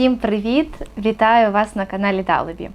Всім привіт! Вітаю вас на каналі Далебі.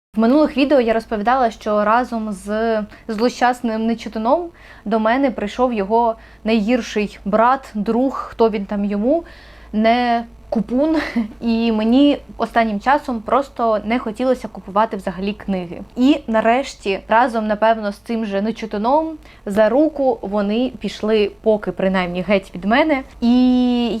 В минулих відео я розповідала, що разом з злощасним нечутуном до мене прийшов його найгірший брат, друг, хто він там йому, не купун. І мені останнім часом просто не хотілося купувати взагалі книги. І нарешті, разом, напевно, з цим же нечутуном за руку вони пішли, поки принаймні геть від мене. І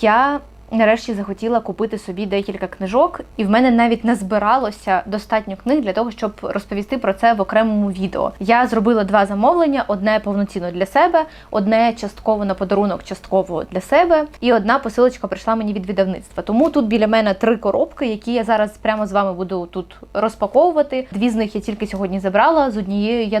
я нарешті захотіла купити собі декілька книжок, і в мене навіть не збиралося достатньо книг для того, щоб розповісти про це в окремому відео. Я зробила два замовлення: одне повноцінно для себе, одне частково на подарунок, частково для себе, і одна посилочка прийшла мені від видавництва. Тому тут біля мене три коробки, які я зараз прямо з вами буду тут розпаковувати. Дві з них я тільки сьогодні забрала, з однією я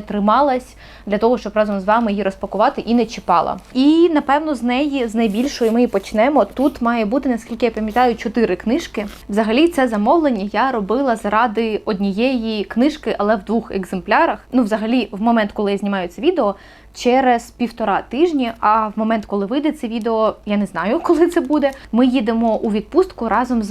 трималась для того, щоб разом з вами її розпакувати і не чіпала. І напевно з неї, з найбільшої, ми і почнемо. Тут має бути, наскільки я пам'ятаю, чотири книжки. Взагалі, це замовлення я робила заради однієї книжки, але в двох екземплярах. Ну, взагалі, в момент, коли я знімаю це відео. Через півтора тижні, а в момент, коли вийде це відео, я не знаю, коли це буде. Ми їдемо у відпустку разом з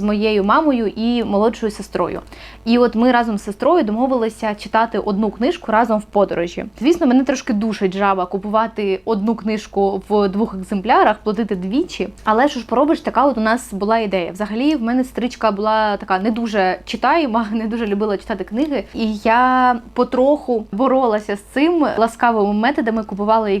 моєю мамою і молодшою сестрою. І от ми разом з сестрою домовилися читати одну книжку разом в подорожі. Звісно, мене трошки душить жаба купувати одну книжку в двох екземплярах, платити двічі. Але що ж поробиш, така от у нас була ідея. Взагалі, в мене сестричка була така не дуже читаєма, не дуже любила читати книги. І я потроху боролася з цим ласкавими методами купувала їй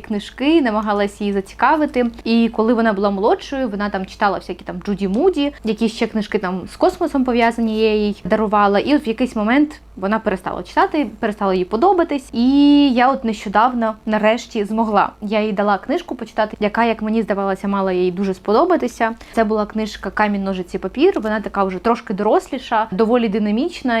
книжки, намагалася її зацікавити. І коли вона була молодшою, вона там читала всякі там Джуді Муді, якісь ще книжки там з космосом пов'язані, я їй дарувала. І от в якийсь момент вона перестала читати, перестала їй подобатись. І я от нещодавно нарешті змогла. Я їй дала книжку почитати, яка, як мені здавалося, мала їй дуже сподобатися. Це була книжка Камінь, ножиці, папір. Вона така вже трошки доросліша, доволі динамічна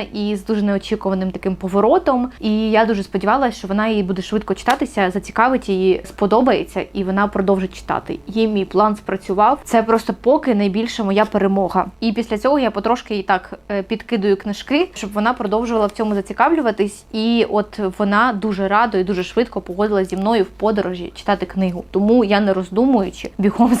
і з дуже неочікуваним таким поворотом. І я дуже сподівалася, що вона її буде швидко читатися, зацікавить її, сподобається, і вона продовжить читати. Їй мій план спрацював. Це просто поки найбільша моя перемога. І після цього я потрошки їй так е, підкидую книжки, щоб вона продовжувала в цьому зацікавлюватись. І от вона дуже радо і дуже швидко погодилась зі мною в подорожі читати книгу. Тому я не роздумуючи, бігом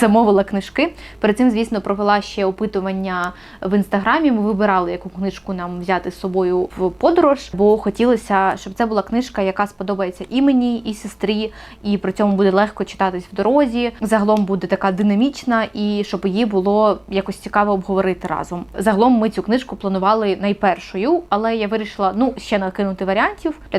замовила книжки. Перед цим, звісно, провела ще опитування в інстаграмі. Ми вибирали, яку книжку нам взяти з собою в подорож, бо хотілося, щоб це була книжка, яка сподобається і мені, і сестрі, і при цьому буде легко читатись в дорозі. Загалом буде така динамічна, і щоб її було якось цікаво обговорити разом. Загалом ми цю книжку планували найпершою, але я вирішила ну ще накинути варіантів для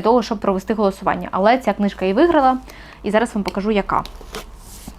того, щоб провести голосування. Але ця книжка і виграла, і зараз вам покажу, яка.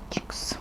Чікс.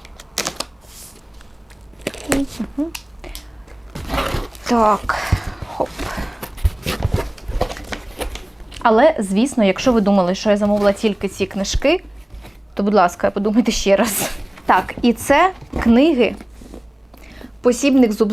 Так, Але, звісно, якщо ви думали, що я замовила тільки ці книжки, то, будь ласка, подумайте ще раз. Так, і це книги посібних зуб...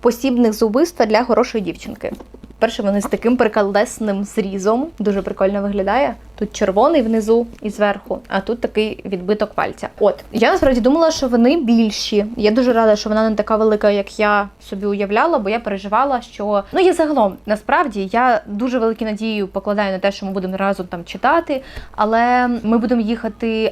посібних з для хорошої дівчинки. Перше, вони з таким приколесним зрізом. Дуже прикольно виглядає. Тут червоний внизу і зверху, а тут такий відбиток пальця. От я насправді думала, що вони більші. Я дуже рада, що вона не така велика, як я собі уявляла, бо я переживала, що ну я загалом насправді я дуже великі надії покладаю на те, що ми будемо разом там читати, але ми будемо їхати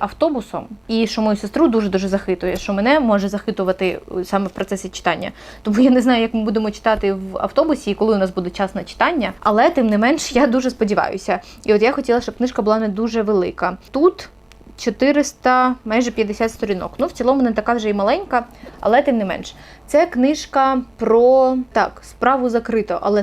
автобусом, і що мою сестру дуже дуже захитує, що мене може захитувати саме в процесі читання. Тому я не знаю, як ми будемо читати в автобусі і коли у нас буде час на читання. Але тим не менш я дуже сподіваюся. І от я хотіла, щоб книжка була не дуже велика. Тут 400, майже 50 сторінок. Ну, в цілому не така вже і маленька, але тим не менш. Це книжка про так, справу закрито, але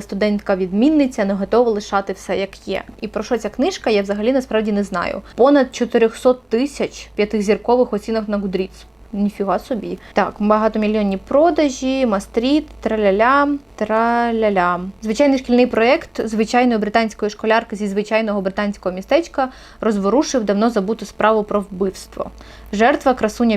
студентка-відмінниця не готова лишати все як є. І про що ця книжка, я взагалі насправді не знаю. Понад 400 тисяч п'ятизіркових оцінок на Goodreads. Ніфіга собі. Так, багатомільйонні продажі, мастріт, траляля, траляля. Звичайний шкільний проєкт звичайної британської школярки зі звичайного британського містечка розворушив давно забуту справу про вбивство. Жертва, красуня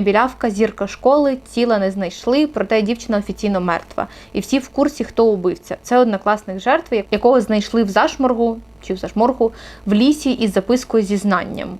білявка, зірка школи, тіла не знайшли, проте дівчина офіційно мертва. І всі в курсі, хто убивця. Це однокласник жертви, якого знайшли в зашморгу чи в зашморгу в лісі із запискою зі знанням.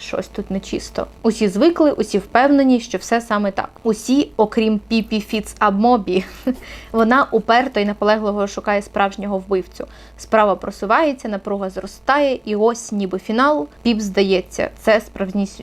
Щось тут нечисто. Усі звикли, усі впевнені, що все саме так. Усі, окрім Піпі Фіц Абмобі, вона уперто і наполегливо шукає справжнього вбивцю. Справа просувається, напруга зростає, і ось ніби фінал. Піп здається, це справжніс...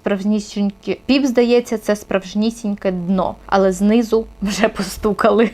справжнісіньке. Піп здається, це справжнісіньке дно, але знизу вже постукали.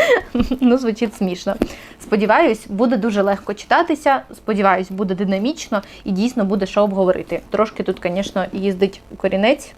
ну, звучить смішно. Сподіваюсь, буде дуже легко читатися. Сподіваюсь, буде динамічно і дійсно буде що обговорити. Трошки тут, звісно, їздить корінець.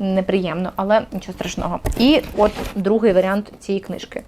Неприємно, але нічого страшного. І от другий варіант цієї книжки.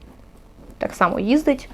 Так само їздить,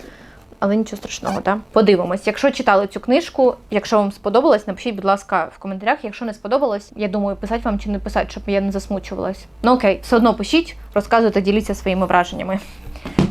але нічого страшного, так? Подивимось. Якщо читали цю книжку, якщо вам сподобалось, напишіть, будь ласка, в коментарях. Якщо не сподобалось, я думаю, писати вам чи не писати, щоб я не засмучувалась. Ну окей, все одно пишіть, розказуйте, діліться своїми враженнями.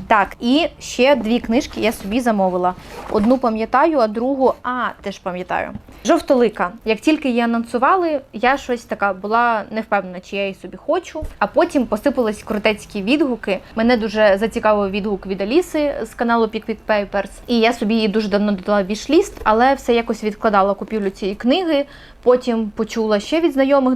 Так, і ще дві книжки я собі замовила. Одну пам'ятаю, а другу, а теж пам'ятаю. Жовтолика. Як тільки її анонсували, я щось така була не впевнена, чи я її собі хочу. А потім посипались крутецькі відгуки. Мене дуже зацікавив відгук від Аліси з каналу Pick Pick Papers. І я собі її дуже давно додала вішліст, але все якось відкладала купівлю цієї книги. Потім почула ще від знайомих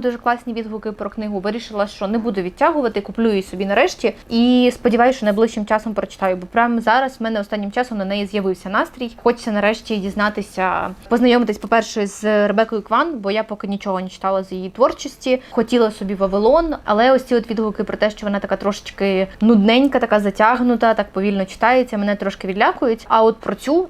дуже класні відгуки про книгу. Вирішила, що не буду відтягувати, куплю її собі нарешті. І сподіваюся, що найближчим часом прочитаю. Бо прямо зараз в мене останнім часом на неї з'явився настрій. Хочеться нарешті дізнатися, познайомитись, по-перше, з Ребекою Кван, бо я поки нічого не читала з її творчості. Хотіла собі Вавилон, але ось ці от відгуки про те, що вона така трошечки нудненька, така затягнута, так повільно читається, мене трошки відлякують. А от про цю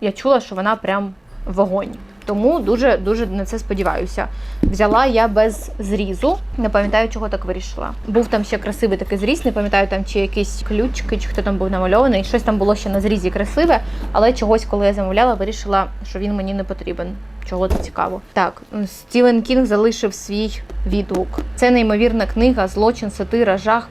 я чула, що вона прям вогонь. Тому дуже дуже на це сподіваюся. Взяла я без зрізу. Не пам'ятаю, чого так вирішила. Був там ще красивий такий зріз, не пам'ятаю там чи якісь ключки, чи хто там був намальований. Щось там було ще на зрізі красиве, але чогось, коли я замовляла, вирішила, що він мені не потрібен. Чого це цікаво? Так, Стівен Кінг залишив свій відгук. Це неймовірна книга, злочин, сатира, жах,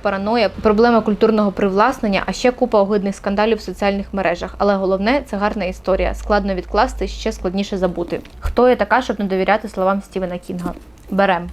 параноя, проблема культурного привласнення, а ще купа огидних скандалів в соціальних мережах. Але головне це гарна історія. Складно відкласти, ще складніше забути. Хто я така, щоб не довіряти словам Стівена Кінга? Берем.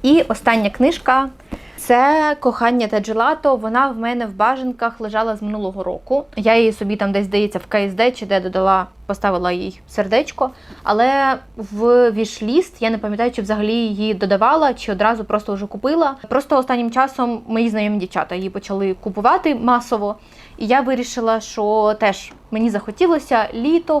І остання книжка. Це кохання та джелато. Вона в мене в бажанках лежала з минулого року. Я її собі там десь здається в КСД чи де додала, поставила їй сердечко. Але в вішліст я не пам'ятаю, чи взагалі її додавала, чи одразу просто вже купила. Просто останнім часом мої знайомі дівчата її почали купувати масово. І я вирішила, що теж мені захотілося літо,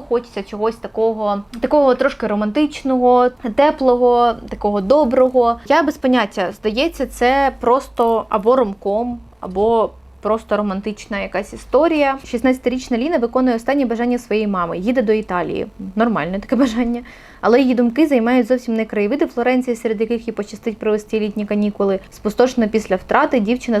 хочеться чогось такого, такого трошки романтичного, теплого, такого доброго. Я без поняття здається, це просто або ромком, або. Просто романтична якась історія. 16-річна Ліна виконує останнє бажання своєї мами. Їде до Італії. Нормальне таке бажання. Але її думки займають зовсім не краєвиди Флоренції, серед яких їй пощастить провести літні канікули. Спустошена після втрати, дівчина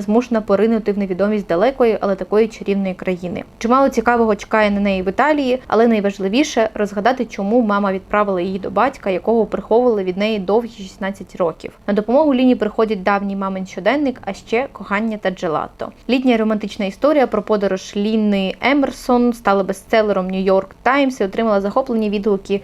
змушена поринути в невідомість далекої, але такої чарівної країни. Чимало цікавого чекає на неї в Італії, але найважливіше розгадати, чому мама відправила її до батька, якого приховували від неї довгі 16 років. На допомогу Ліні приходять давній мамин щоденник, а ще кохання та джелато. Літня романтична історія про подорож Ліни Емерсон стала бестселером Нью-Йорк Таймс і отримала захоплені відгуки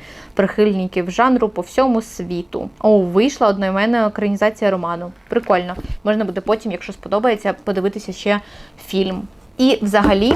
прихильників жанру по всьому світу. О, вийшла одноіменна екранізація роману. Прикольно. Можна буде потім, якщо сподобається, подивитися ще фільм. І взагалі.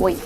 Ой,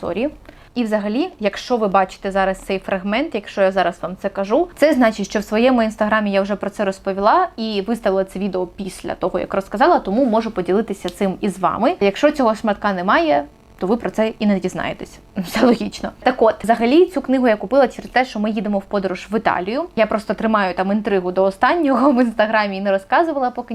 сорі. І, взагалі, якщо ви бачите зараз цей фрагмент, якщо я зараз вам це кажу, це значить, що в своєму інстаграмі я вже про це розповіла і виставила це відео після того, як розказала, тому можу поділитися цим із вами. Якщо цього шматка немає. То ви про це і не дізнаєтесь. Все логічно. Так от, взагалі, цю книгу я купила через те, що ми їдемо в подорож в Італію. Я просто тримаю там інтригу до останнього в інстаграмі і не розказувала поки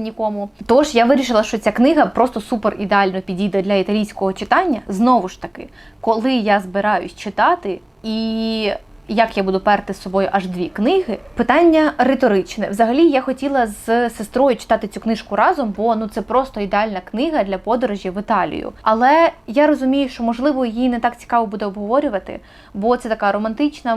нікому. Тож я вирішила, що ця книга просто супер ідеально підійде для італійського читання. Знову ж таки, коли я збираюсь читати і як я буду перти з собою аж дві книги. Питання риторичне. Взагалі, я хотіла з сестрою читати цю книжку разом, бо ну це просто ідеальна книга для подорожі в Італію. Але я розумію, що можливо її не так цікаво буде обговорювати, бо це така романтична,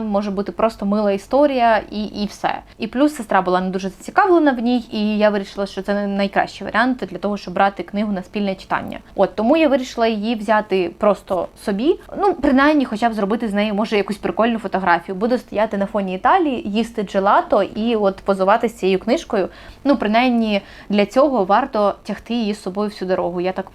може бути просто мила історія і і все. І плюс сестра була не дуже зацікавлена в ній, і я вирішила, що це найкращий варіант для того, щоб брати книгу на спільне читання. От тому я вирішила її взяти просто собі. Ну, принаймні, хоча б зробити з неї може якусь прикольну фотографію фотографію, буду стояти на фоні Італії, їсти джелато і от позувати з цією книжкою. Ну, принаймні, для цього варто тягти її з собою всю дорогу, я так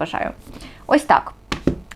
вважаю. Ось так.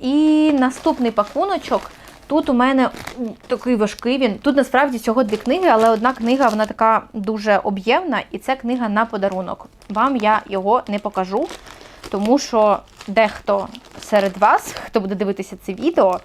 І наступний пакуночок Тут у мене такий важкий він. Тут насправді всього дві книги, але одна книга вона така дуже об'ємна, і це книга на подарунок. Вам я його не покажу, тому що дехто серед вас, хто буде дивитися це відео,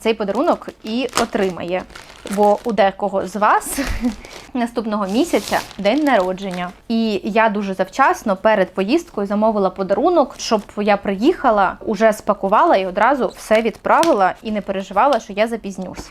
цей подарунок і отримає. Бо у декого з вас наступного місяця день народження. І я дуже завчасно перед поїздкою замовила подарунок, щоб я приїхала, уже спакувала і одразу все відправила і не переживала, що я запізнюсь.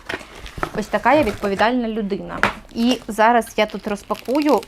Ось така я відповідальна людина. І зараз я тут розпакую,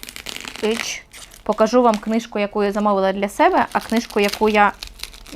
Ич, покажу вам книжку, яку я замовила для себе, а книжку, яку я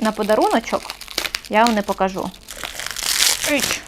на подаруночок, я вам не покажу. Ич.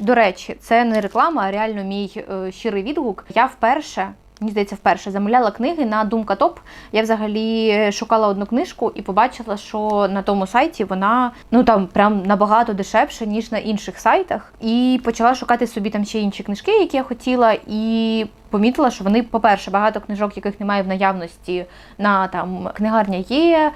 До речі, це не реклама, а реально мій е, щирий відгук. Я вперше. Мені здається, вперше замовляла книги на Думка Топ. Я взагалі шукала одну книжку і побачила, що на тому сайті вона ну там прям набагато дешевше, ніж на інших сайтах. І почала шукати собі там ще інші книжки, які я хотіла, і помітила, що вони, по-перше, багато книжок, яких немає в наявності на там книгарня є,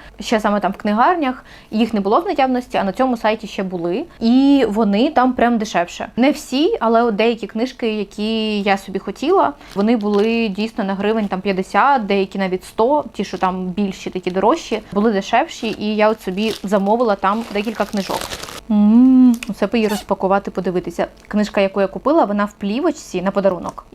ще саме там в книгарнях. Їх не було в наявності, а на цьому сайті ще були. І вони там прям дешевше. Не всі, але от деякі книжки, які я собі хотіла, вони були дійсно на гривень там 50, деякі навіть 100, ті, що там більші, такі дорожчі, були дешевші, і я от собі замовила там декілька книжок. Це би її розпакувати, подивитися. Книжка, яку я купила, вона в плівочці на подарунок.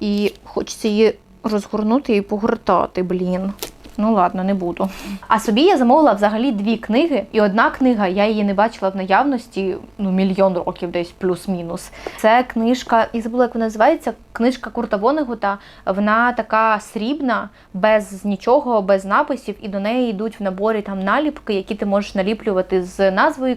І хочеться її розгорнути і погортати, блін. Ну ладно, не буду. А собі я замовила взагалі дві книги, і одна книга я її не бачила в наявності ну мільйон років, десь плюс-мінус. Це книжка, і забула, як вона називається. Книжка Курта Вонегута. Вона така срібна, без нічого, без написів, і до неї йдуть в наборі там наліпки, які ти можеш наліплювати з назвою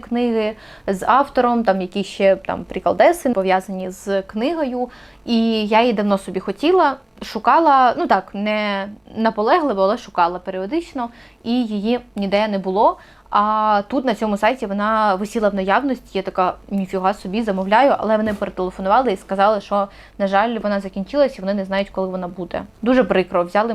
книги, з автором, там які ще там приколдеси пов'язані з книгою. І я її давно собі хотіла, шукала, ну так, не наполегливо, але шукала періодично, і її ніде не було. А тут на цьому сайті вона висіла в наявності. Я така ніфіга собі замовляю, але вони перетелефонували і сказали, що на жаль, вона закінчилась і вони не знають, коли вона буде. Дуже прикро, взяли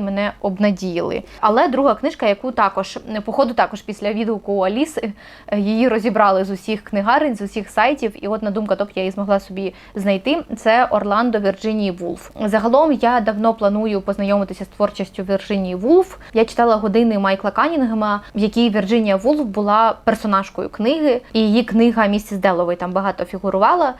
мене, обнадіяли. Але друга книжка, яку також походу, також після відгуку Аліси е, її розібрали з усіх книгарень, з усіх сайтів, і от на думка топ я її змогла собі знайти. Це Орландо Вірджинії Вулф. Загалом я давно планую познайомитися з творчістю Вірджинії Вулф. Я читала години Майкла Канінгема, в якій Вірджинія Вулф була персонажкою книги, і її книга Місіс Деловей там багато фігурувала.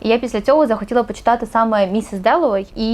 І я після цього захотіла почитати саме Місіс Деловей, і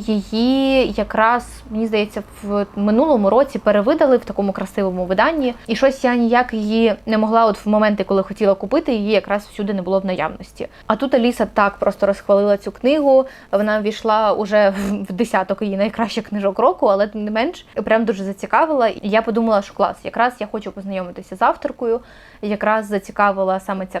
її якраз мені здається в минулому році перевидали в такому красивому виданні. І щось я ніяк її не могла, от в моменти, коли хотіла купити, її якраз всюди не було в наявності. А тут Аліса так просто розхвалила цю книгу. Вона ввійшла уже в десяток її найкращих книжок року, але тим не менш прям дуже зацікавила. І я подумала, що клас, якраз я хочу познайомитися з авторкою. Якраз зацікавила саме ця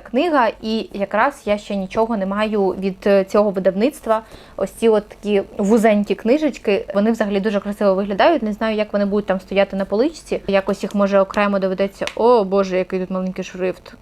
книга, і якраз я ще нічого не маю від е, цього видавництва. Ось ці от такі вузенькі книжечки. Вони взагалі дуже красиво виглядають. Не знаю, як вони будуть там стояти на поличці. Якось їх може окремо доведеться. О Боже, який тут маленький шрифт.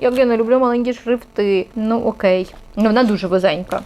Як я не люблю маленькі шрифти. Ну окей. Ну вона дуже вузенька.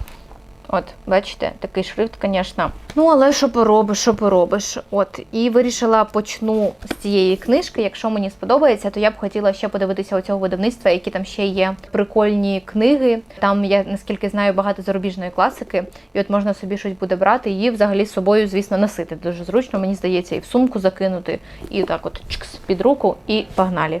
От, бачите, такий шрифт, звісно. Ну, але що поробиш, що поробиш. От, і вирішила почну з цієї книжки. Якщо мені сподобається, то я б хотіла ще подивитися у цього видавництва, які там ще є прикольні книги. Там я наскільки знаю багато зарубіжної класики, і от можна собі щось буде брати. Її взагалі з собою, звісно, носити. Дуже зручно, мені здається, і в сумку закинути, і так, от чкс, під руку, і погнали.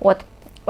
От.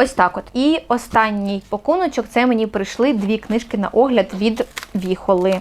Ось так от. І останній пакуночок це мені прийшли дві книжки на огляд від Віхоли.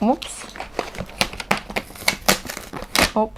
Опс. О.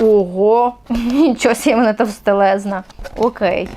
Ого! Нічого себе вона товстелезна. Окей.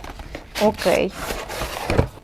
Окей.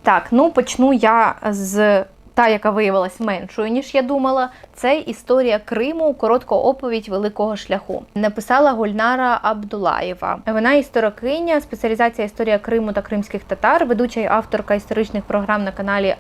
Так, ну почну я з та, яка виявилась меншою, ніж я думала. Це історія Криму, коротка оповідь великого шляху. Написала Гульнара Абдулаєва. Вона історикиня, спеціалізація історія Криму та кримських татар, ведуча і авторка історичних програм на каналі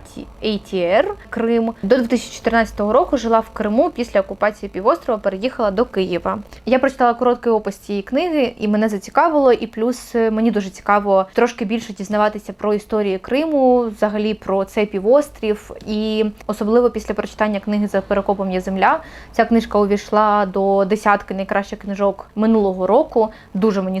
ATR Крим. До 2014 року жила в Криму. Після окупації півострова переїхала до Києва. Я прочитала короткий опис цієї книги, і мене зацікавило. І плюс е, мені дуже цікаво трошки більше дізнаватися про історію Криму, взагалі про цей півострів І особливо після прочитання книги за перекопом є земля. Ця книжка увійшла до десятки найкращих книжок минулого року. Дуже мені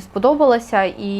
сподобалася, і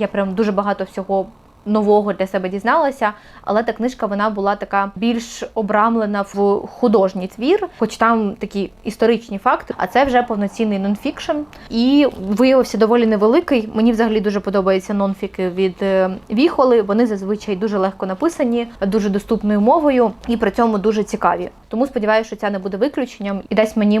я прям дуже багато всього. Нового для себе дізналася, але та книжка вона була така більш обрамлена в художній твір, хоч там такі історичні факти. А це вже повноцінний нонфікшн. І виявився доволі невеликий. Мені взагалі дуже подобаються нонфіки від е, Віхоли. Вони зазвичай дуже легко написані, дуже доступною мовою і при цьому дуже цікаві. Тому сподіваюся, що ця не буде виключенням і дасть мені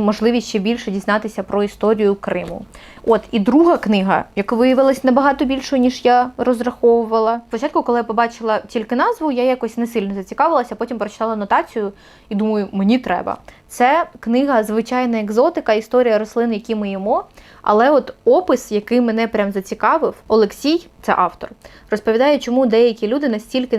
можливість ще більше дізнатися про історію Криму. От і друга книга, яка виявилась набагато більшою, ніж я розраховувала. Спочатку, коли я побачила тільки назву, я якось не сильно зацікавилася, потім прочитала нотацію і думаю, мені треба. Це книга Звичайна екзотика, історія рослин, які ми їмо. Але от опис, який мене прям зацікавив, Олексій, це автор, розповідає, чому деякі люди настільки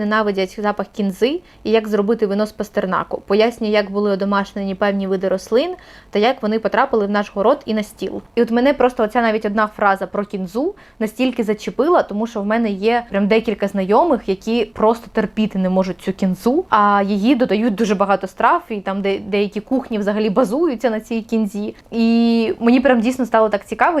ненавидять запах кінзи і як зробити вино з пастернаку. Пояснює, як були одомашнені певні види рослин та як вони потрапили в наш город і на стіл. І от мене просто оця навіть одна фраза про кінзу настільки зачепила, тому що в мене є прям декілька знайомих, які просто терпіти не можуть цю кінзу, а її додають дуже багато страв, і там де деякі кухні взагалі базуються на цій кінзі. І мені прям дійсно стало так цікаво.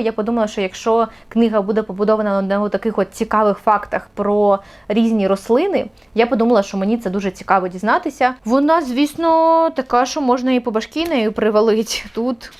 Я подумала, що якщо книга буде побудована на таких от цікавих фактах про різні рослини, я подумала, що мені це дуже цікаво дізнатися. Вона, звісно, така, що можна і по башки нею привалить. Тут,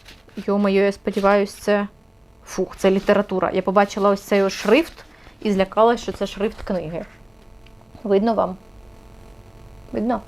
йо-моє, я сподіваюся, це фух, це література. Я побачила ось цей шрифт і злякалася, що це шрифт книги. Видно вам? Видно?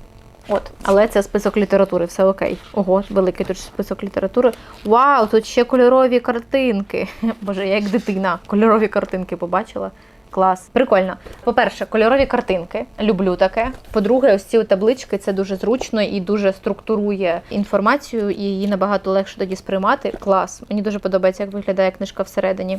От, але це список літератури, все окей. Ого, великий тут список літератури. Вау, тут ще кольорові картинки. Боже, я як дитина. Кольорові картинки побачила. Клас, прикольно. По-перше, кольорові картинки. Люблю таке. По-друге, ось ці таблички це дуже зручно і дуже структурує інформацію, і її набагато легше тоді сприймати. Клас. Мені дуже подобається, як виглядає книжка всередині.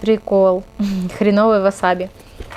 Прикол. Хрінове васабі.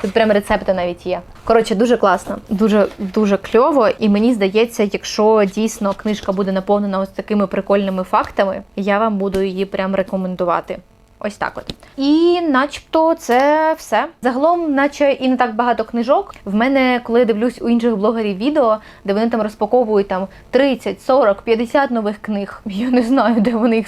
Тут прям рецепти навіть є. Коротше, дуже класно, дуже дуже кльово. І мені здається, якщо дійсно книжка буде наповнена ось такими прикольними фактами, я вам буду її прям рекомендувати. Ось так от. І начебто це все. Загалом, наче і не так багато книжок. В мене, коли я дивлюсь у інших блогерів відео, де вони там розпаковують там 30, 40, 50 нових книг. Я не знаю, де вони їх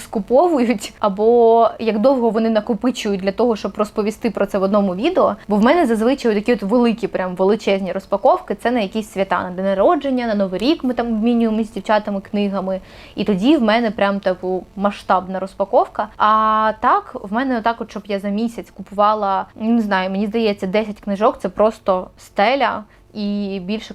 скуповують, або як довго вони накопичують для того, щоб розповісти про це в одному відео. Бо в мене зазвичай такі от великі, прям величезні розпаковки. Це на якісь свята, на день народження, на новий рік ми там обмінюємося з дівчатами книгами. І тоді в мене прям типу масштабна розпаковка. А так в мене отак, от, щоб я за місяць купувала, не знаю, мені здається, 10 книжок це просто стеля. І більше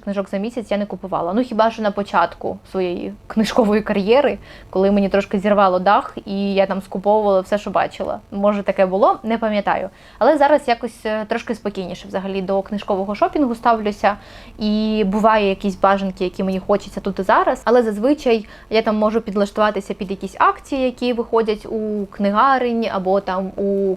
книжок за місяць я не купувала. Ну хіба що на початку своєї книжкової кар'єри, коли мені трошки зірвало дах, і я там скуповувала все, що бачила. Може, таке було, не пам'ятаю. Але зараз якось е, трошки спокійніше взагалі до книжкового шопінгу ставлюся. І буває якісь бажанки, які мені хочеться тут і зараз. Але зазвичай я там можу підлаштуватися під якісь акції, які виходять у книгарень або там у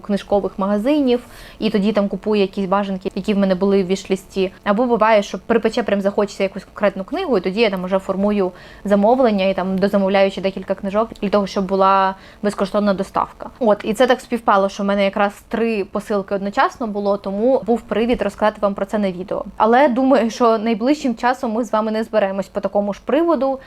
книжкових магазинів, і тоді там купую якісь бажанки, які в мене були в вішлісті. Або буває буває, що припече прям захочеться якусь конкретну книгу, і тоді я там вже формую замовлення і там дозамовляючи декілька книжок для того, щоб була безкоштовна доставка. От і це так співпало, що в мене якраз три посилки одночасно було, тому був привід розказати вам про це на відео. Але думаю, що найближчим часом ми з вами не зберемось по такому ж приводу,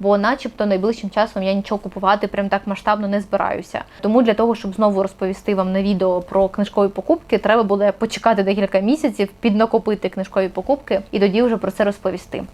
бо, начебто, найближчим часом я нічого купувати прям так масштабно не збираюся. Тому для того, щоб знову розповісти вам на відео про книжкові покупки, треба буде почекати декілька місяців, піднакопити книжкові покупки і тоді вже про це розповісти.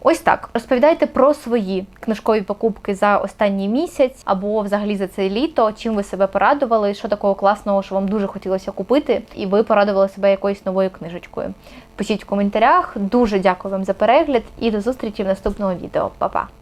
Ось так розповідайте про свої книжкові покупки за останній місяць або взагалі за це літо, чим ви себе порадували, що такого класного, що вам дуже хотілося купити, і ви порадували себе якоюсь новою книжечкою. Пишіть в коментарях. Дуже дякую вам за перегляд і до зустрічі в наступному відео. Па-па!